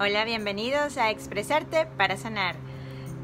Hola, bienvenidos a Expresarte para Sanar.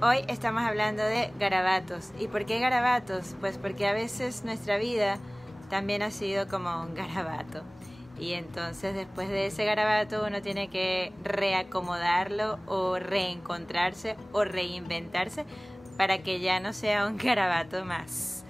Hoy estamos hablando de garabatos. ¿Y por qué garabatos? Pues porque a veces nuestra vida también ha sido como un garabato. Y entonces después de ese garabato uno tiene que reacomodarlo o reencontrarse o reinventarse para que ya no sea un garabato más.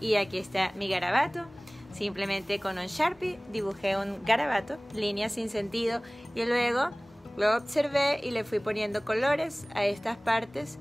Y aquí está mi garabato. Simplemente con un Sharpie dibujé un garabato, línea sin sentido, y luego lo observé y le fui poniendo colores a estas partes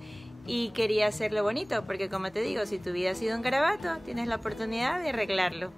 y quería hacerlo bonito, porque como te digo, si tu vida ha sido un garabato, tienes la oportunidad de arreglarlo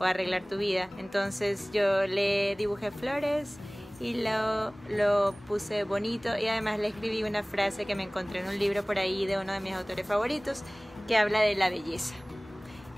o arreglar tu vida. Entonces yo le dibujé flores y lo, lo puse bonito y además le escribí una frase que me encontré en un libro por ahí de uno de mis autores favoritos que habla de la belleza.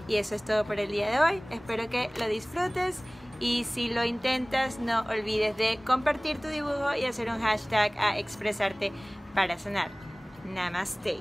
Y eso es todo por el día de hoy. Espero que lo disfrutes y si lo intentas, no olvides de compartir tu dibujo y hacer un hashtag a expresarte para sanar. Namaste.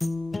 Bye.